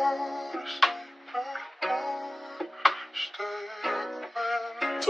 Tell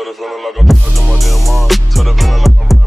the feeling like I'm trapped in my damn mind. Tell the feeling like I'm.